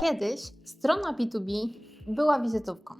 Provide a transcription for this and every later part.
Kiedyś strona B2B była wizytówką.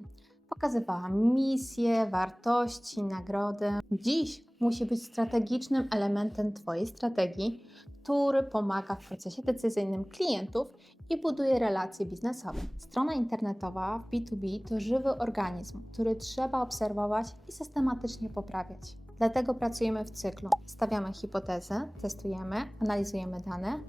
Pokazywała misje, wartości, nagrody. Dziś musi być strategicznym elementem Twojej strategii, który pomaga w procesie decyzyjnym klientów i buduje relacje biznesowe. Strona internetowa w B2B to żywy organizm, który trzeba obserwować i systematycznie poprawiać. Dlatego pracujemy w cyklu. Stawiamy hipotezę, testujemy, analizujemy dane,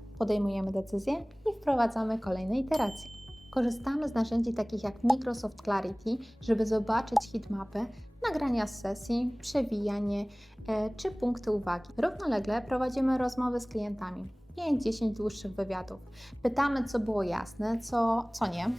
podejmujemy decyzje i wprowadzamy kolejne iteracje. Korzystamy z narzędzi takich jak Microsoft Clarity, żeby zobaczyć hitmapy, nagrania z sesji, przewijanie e, czy punkty uwagi. Równolegle prowadzimy rozmowy z klientami. 5-10 dłuższych wywiadów. Pytamy, co było jasne, co, co nie,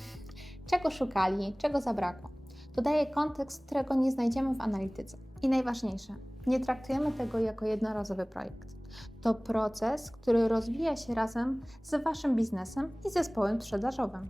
czego szukali, czego zabrakło. To daje kontekst, którego nie znajdziemy w analityce. I najważniejsze, nie traktujemy tego jako jednorazowy projekt. To proces, który rozwija się razem z Waszym biznesem i zespołem sprzedażowym.